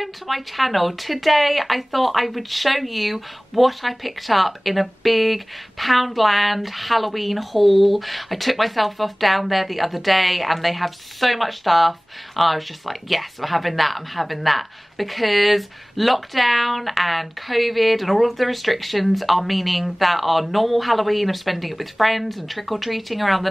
welcome to my channel. Today I thought I would show you what I picked up in a big Poundland Halloween haul. I took myself off down there the other day and they have so much stuff. I was just like, yes, I'm having that, I'm having that. Because lockdown and COVID and all of the restrictions are meaning that our normal Halloween of spending it with friends and trick-or-treating around the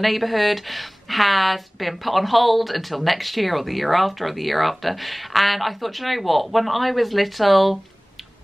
neighbourhood has been put on hold until next year or the year after or the year after. And I thought, you know what, when I was little,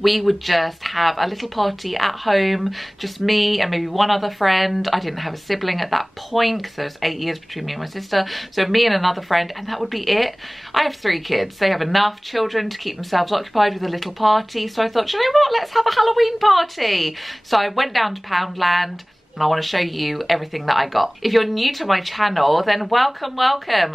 we would just have a little party at home, just me and maybe one other friend. I didn't have a sibling at that point because there was eight years between me and my sister. So me and another friend and that would be it. I have three kids. They have enough children to keep themselves occupied with a little party. So I thought, you know what, let's have a Halloween party. So I went down to Poundland and I want to show you everything that I got. If you're new to my channel, then welcome, welcome.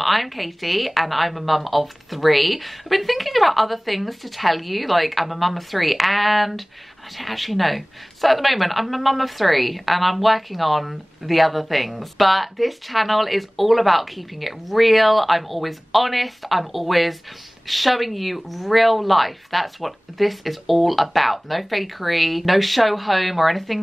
I'm Katy and I'm a mum of three. I've been thinking about other things to tell you, like I'm a mum of three and I don't actually know. So at the moment, I'm a mum of three and I'm working on the other things. But this channel is all about keeping it real. I'm always honest. I'm always showing you real life. That's what this is all about. No fakery, no show home or anything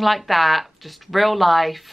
like that. Just real life,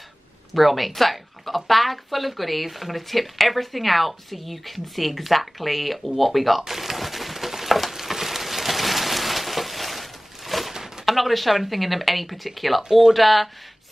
real me. So I've got a bag full of goodies. I'm gonna tip everything out so you can see exactly what we got. I'm not going to show anything in any particular order.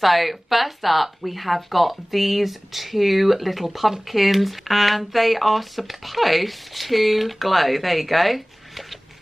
So first up, we have got these two little pumpkins and they are supposed to glow. There you go.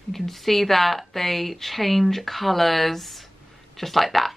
You can see that they change colours just like that.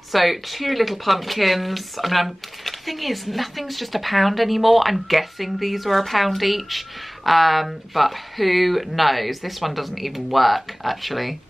So two little pumpkins. I mean, I'm, the thing is, nothing's just a pound anymore. I'm guessing these were a pound each, um, but who knows? This one doesn't even work, actually.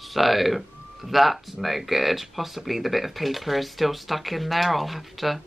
So that's no good. Possibly the bit of paper is still stuck in there. I'll have to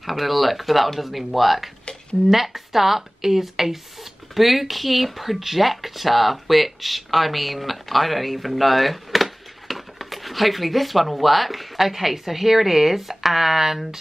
have a little look, but that one doesn't even work. Next up is a spooky projector, which, I mean, I don't even know. Hopefully this one will work. Okay, so here it is, and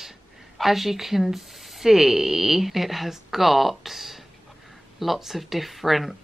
as you can see, it has got lots of different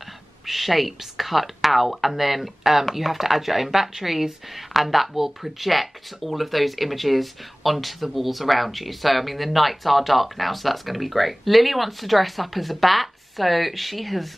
shapes cut out and then um, you have to add your own batteries and that will project all of those images onto the walls around you. So I mean the nights are dark now so that's going to be great. Lily wants to dress up as a bat so she has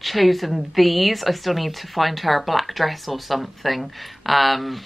chosen these. I still need to find her a black dress or something um,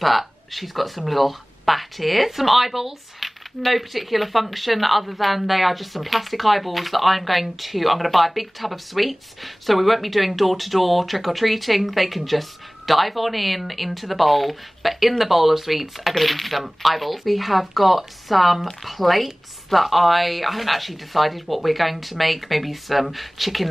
but she's got some little bat ears. Some eyeballs no particular function other than they are just some plastic eyeballs that I'm going to, I'm going to buy a big tub of sweets. So we won't be doing door-to-door trick-or-treating. They can just dive on in into the bowl but in the bowl of sweets are going to be some eyeballs we have got some plates that i i haven't actually decided what we're going to make maybe some chicken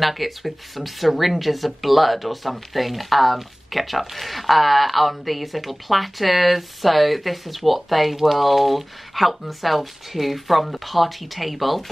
nuggets with some syringes of blood or something um ketchup uh, on these little platters. So this is what they will help themselves to from the party table.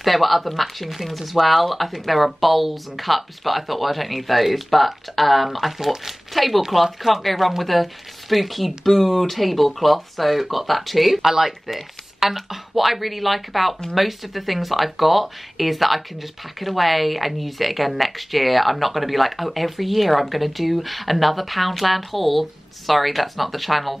There were other matching things as well. I think there are bowls and cups, but I thought, well, I don't need those. But um, I thought tablecloth, can't go wrong with a spooky boo tablecloth. So got that too. I like this. And what I really like about most of the things that I've got is that I can just pack it away and use it again next year. I'm not going to be like, oh, every year I'm going to do another Poundland haul. Sorry, that's not the channel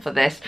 for this.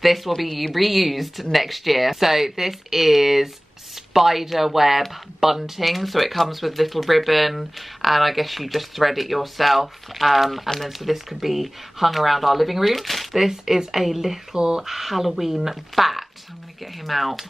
This will be reused next year. So this is spider web bunting so it comes with little ribbon and I guess you just thread it yourself um, and then so this could be hung around our living room this is a little Halloween bat get him out.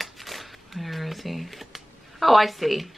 Where is he? Oh, I see.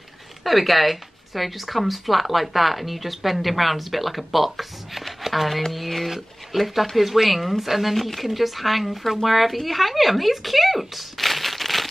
There we go. So he just comes flat like that and you just bend him around. It's a bit like a box. And then you lift up his wings and then he can just hang from wherever you hang him. He's cute.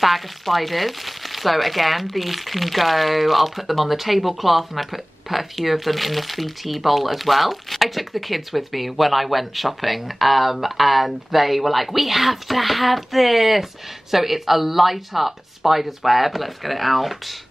Bag of spiders. So again, these can go, I'll put them on the tablecloth and I put put a few of them in the sweetie bowl as well. I took the kids with me when I went shopping um, and they were like, we have to have this. So it's a light up spider's web. Let's get it out.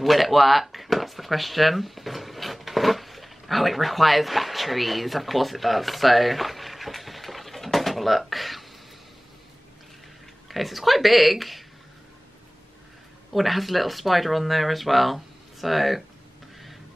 Will it work? That's the question. Oh, it requires batteries. Of course it does. So let's have a look. Okay, so it's quite big. Oh, and it has a little spider on there as well. So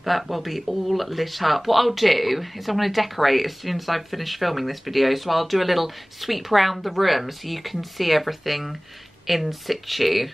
that will be all lit up. What I'll do is I'm going to decorate as soon as I've finished filming this video. So I'll do a little sweep around the room so you can see everything in situ.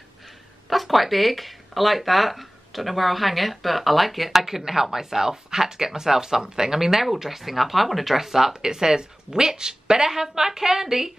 That's quite big. I like that. Don't know where I'll hang it, but I like it. I couldn't help myself. I had to get myself something. I mean, they're all dressing up. I want to dress up. It says, witch, better have my candy.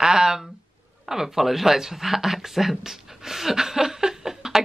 Um, I apologise for that accent.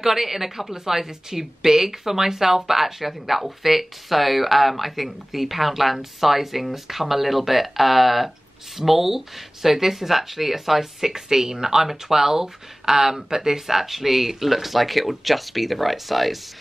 Got it in a couple of sizes too big for myself, but actually I think that will fit. So um, I think the Poundland sizings come a little bit uh, small. So this is actually a size 16. I'm a 12, um, but this actually looks like it will just be the right size.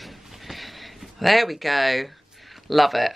There we go. Love it.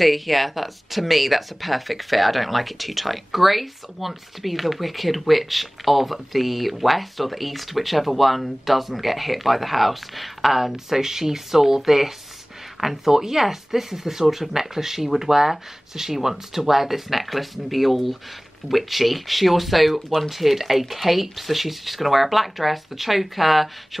See, yeah, that's to me, that's a perfect fit. I don't like it too tight. Grace wants to be the Wicked Witch of the West or the East, whichever one doesn't get hit by the house. And so she saw this and thought, yes, this is the sort of necklace she would wear. So she wants to wear this necklace and be all witchy. She also wanted a cape, so she's just gonna wear a black dress, the choker. She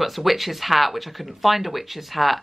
wants a witch's hat, which I couldn't find a witch's hat.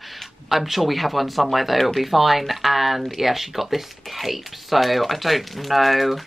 I'm sure we have one somewhere though, it'll be fine. And yeah, she got this cape. So I don't know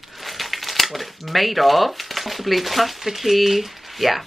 what it's made of. Possibly plasticky, yeah.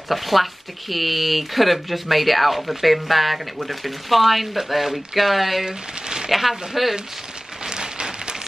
It's a plasticky, could have just made it out of a bin bag and it would have been fine, but there we go. It has a hood,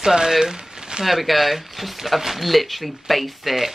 so there we go. Just a literally basic,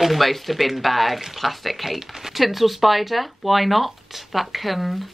almost a bin bag plastic cape. Tinsel spider, why not? That can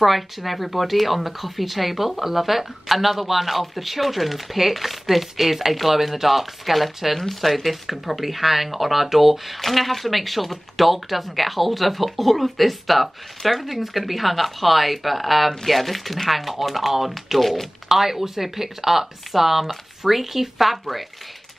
frighten everybody on the coffee table. I love it. Another one of the children's picks. This is a glow-in-the-dark skeleton, so this can probably hang on our door. I'm gonna have to make sure the dog doesn't get hold of all of this stuff. So everything's gonna be hung up high, but um, yeah, this can hang on our door. I also picked up some freaky fabric,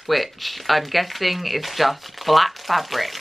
which I'm guessing is just black fabric.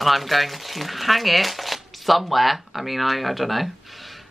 And I'm going to hang it somewhere. I mean, I, I don't know.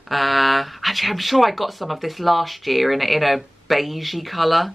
Uh, actually, I'm sure I got some of this last year in, in a beigey colour.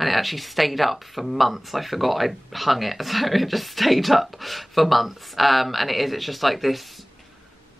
And it actually stayed up for months. I forgot I hung it, so it just stayed up for months. Um, and it is, it's just like this,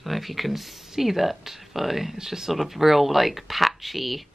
I don't know if you can see that. If I, it's just sort of real like patchy.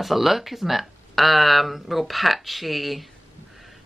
That's a look, isn't it? Um, real patchy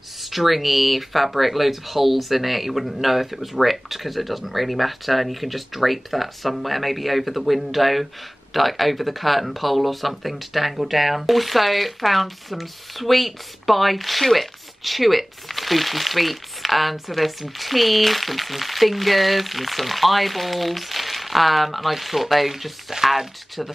stringy fabric, loads of holes in it. You wouldn't know if it was ripped because it doesn't really matter and you can just drape that somewhere, maybe over the window like over the curtain pole or something to dangle down. Also found some sweets by Chewits. Chewits spooky sweets. And so there's some teeth and some fingers and some eyeballs. Um, and I just thought they would just add to the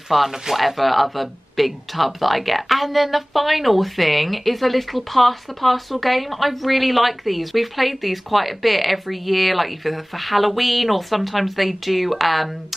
fun of whatever other big tub that I get. And then the final thing is a little pass the parcel game. I really like these. We've played these quite a bit every year, like either for Halloween or sometimes they do um,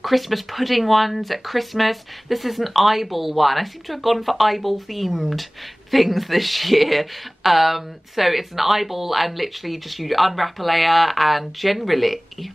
Christmas pudding ones at Christmas. This is an eyeball one. I seem to have gone for eyeball themed things this year. Um, so it's an eyeball and literally just you unwrap a layer and generally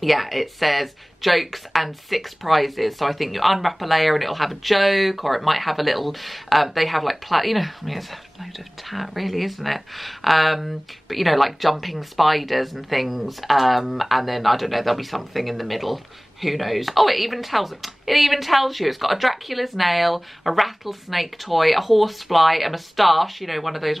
yeah, it says jokes and six prizes. So I think you unwrap a layer and it'll have a joke or it might have a little, um, they have like, pla you know, I mean, it's a load of tat really, isn't it? Um, but you know, like jumping spiders and things. Um, and then, I don't know, there'll be something in the middle who knows oh it even tells it even tells you it's got a dracula's nail a rattlesnake toy a horsefly a moustache you know one of those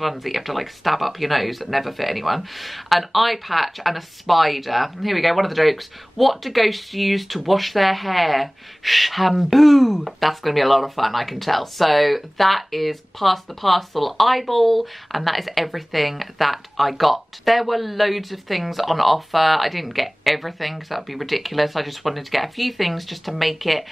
ones that you have to like stab up your nose that never fit anyone an eye patch and a spider and here we go one of the jokes what do ghosts use to wash their hair. Shampoo. That's gonna be a lot of fun i can tell. So that is past the parcel eyeball and that is everything that i got. There were loads of things on offer. I didn't get everything because that would be ridiculous. I just wanted to get a few things just to make it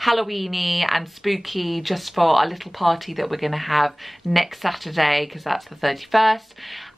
Halloweeny and spooky just for a little party that we're going to have next Saturday because that's the 31st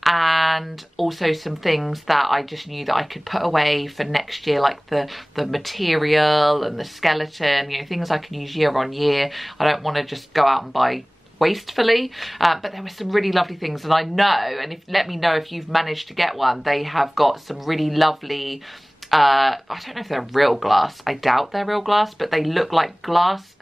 and also some things that I just knew that I could put away for next year like the the material and the skeleton you know things I can use year on year. I don't want to just go out and buy wastefully. Uh, but there were some really lovely things and I know and if let me know if you've managed to get one. They have got some really lovely uh, I don't know if they're real glass. I doubt they're real glass, but they look like glass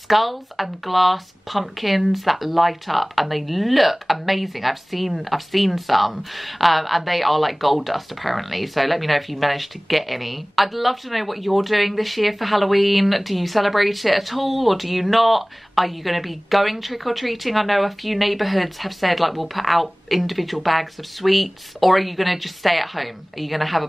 skulls and glass pumpkins that light up and they look amazing. I've seen I've seen some um, and they are like gold dust apparently. So let me know if you managed to get any. I'd love to know what you're doing this year for Halloween. Do you celebrate it at all or do you not? Are you going to be going trick-or-treating? I know a few neighbourhoods have said like we'll put out individual bags of sweets or are you going to just stay at home? Are you going to have a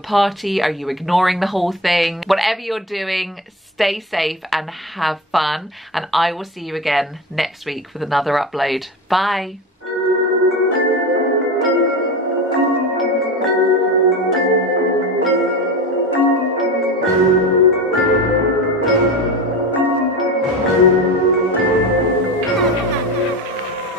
party? Are you ignoring the whole thing? Whatever you're doing, stay safe and have fun and I will see you again next week with another upload. Bye!